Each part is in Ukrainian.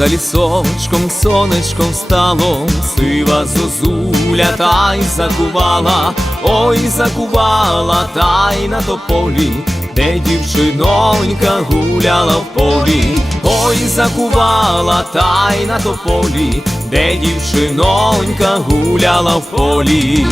За лісочком сонечком стало, сива зозуля та й закувала, ой, закувала та й на тополі, де дівчинонька гуляла в полі, ой, закувала та й на тополі, де дівчинонька гуляла в полі.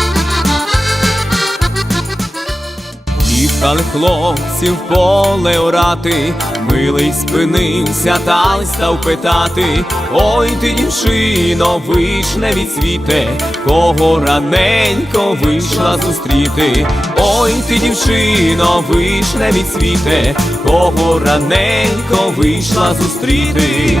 Їхали хлопці в поле орати, милий спинився та й став питати. Ой ти, дівчино, вишневі цвіте, кого раненько вийшла зустріти. Ой ти, дівчино, вишневі цвіте, кого раненько вийшла зустріти.